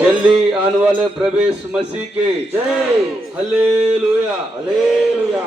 जल्दी आने वाले प्रवेश मसीह के జై హల్లెలూయా హల్లెలూయా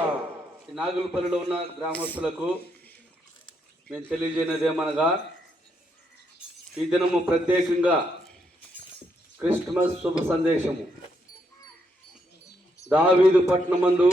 ఈ నాగులపల్లిలో ఉన్న గ్రామస్తులకు నేను తెలియజేయనది ఏమనగా ఈ దినము ప్రత్యేకంగా క్రిస్మస్ శుభ సందేశము దావీదు పట్నమందు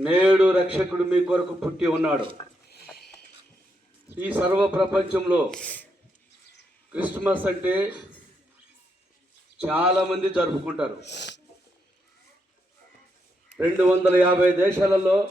నేడు రక్షకుడు మీ కొరకు పుట్టి ఉన్నాడు ఈ సర్వ ప్రపంచంలో క్రిస్మస్ అంటే చాలామంది జరుపుకుంటారు. రెండు వందల యాభై దేశాలలో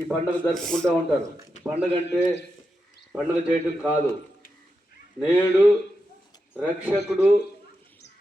ఈ పండుగ జరుపుకుంటూ ఉంటారు. పండుగ అంటే పండుగ చేయటం కాదు. నేడు రక్షకుడు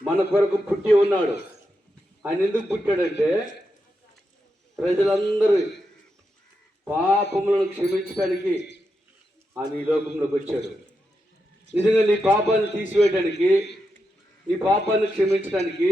మన కొరకు పుట్టి ఉన్నాడు. ఆయన ఎందుకు పుట్టాడంటే ప్రజలందరూ పాపములను క్షమించడానికి ఆయన ఈ లోకంలోకి వచ్చాడు. నిజంగా నీ పాపాన్ని తీసివేయడానికి ఈ పాపాన్ని క్షమించడానికి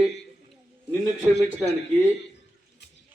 నిన్ను క్షమించడానికి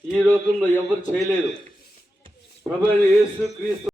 ఈ లోకంలో ఎవరు చేయలేదు ప్రభు యేసు క్రీస్తు